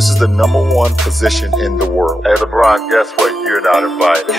This is the number one position in the world. Hey, LeBron, guess what? You're not invited.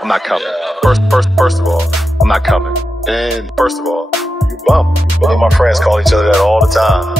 I'm not coming. First, first, first of all, I'm not coming. and first of all, you bum. Me and my friends call each other that all the time.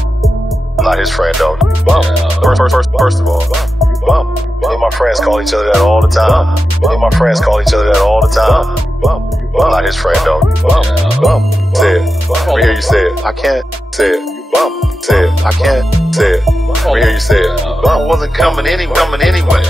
I'm not his friend though. You bum. First, first, first, first of all, you bum. Me and my friends call each other that all the time. Me and my friends call each other that all the time. You bum. I'm not his friend though. You bum. You bum. Say it. Let me hear you say it. I can't. Say it. You bum. Say it. I can't. Let me hear you say it. Bum. wasn't coming anyway. Coming anyway.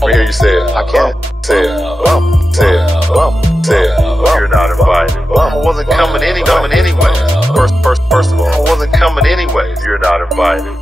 Let me hear you say. I can't. Say it. Bum. Say it. Bum. Say it. You're not invited. Bum. I wasn't coming any coming anyway. First, first, first of all, I wasn't coming anyways. You're not invited.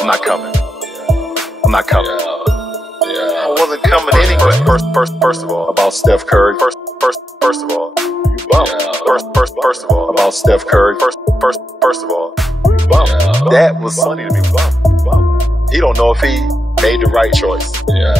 I'm not coming. I'm not coming. I wasn't coming anyway. First, first, first of all, About Steph Curry. first, first, first of all, you bum. First, first, first of all, About Steph Curry. first, first, first of all, you bum. That was funny to me. Bum, bum. He don't know if he made the right choice. Yeah.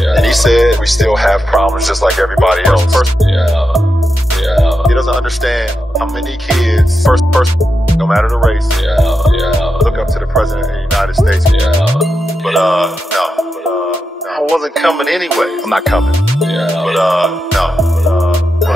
yeah. And he said we still have problems just like everybody else. First, he doesn't understand how many kids, first, first, no matter the race, Yeah. Yeah. look up to the president of the United States. Yeah. But uh, no, but, uh, I wasn't coming anyway. I'm not coming. Yeah. But uh, no,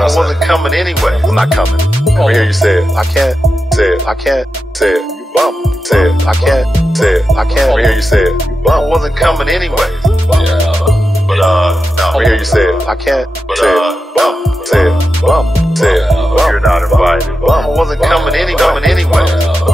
but, uh, I wasn't coming anyways. I'm not coming. Let me hear you say it. I can't. Say it. I can't. Say it. You bum. Say it. I can't. Say it. I Let me can't. hear you say it. You bum. I wasn't coming anyways. But uh, no. Let me hear you say it. I can't. But uh, bum. Say it. Bum. Say it. You're not invited. Bum. I wasn't coming any coming anyway.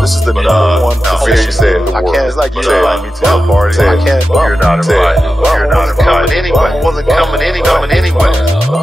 This is the number uh, one no. Let me hear you position in it. the I can't. It's like you Say it. invite me to your party. I can't. You're not invited. You're not invited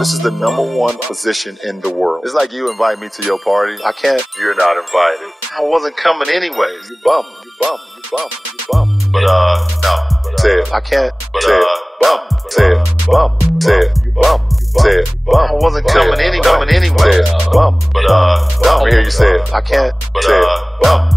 This is the number one position in the world. It's like you invite me to your party. I can't. You're not invited. I wasn't coming anyways. You bum. You bum. You bum. You bum. But uh, no. But, uh, say it. I can't. But Say uh, it. bum. Say it. Bum. Say it. You bum. Say it. Bum. I wasn't coming any coming anyway. Bum. But uh, me hear you say it. I can't. But Say it. uh, bum.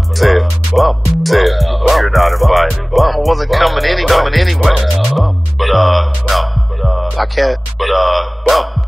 I can't. but uh, bum.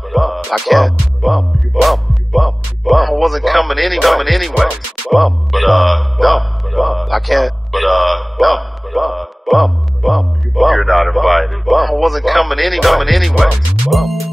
I can't. Bum. You bum. You bum. You bum. I wasn't coming any coming anyway. Bum. But uh, bum. Bum. I can't. But uh, bum. Bum. Bum. Bum. You bum. You're not invited. Bum. I wasn't coming any coming anyway. Bum. Bum.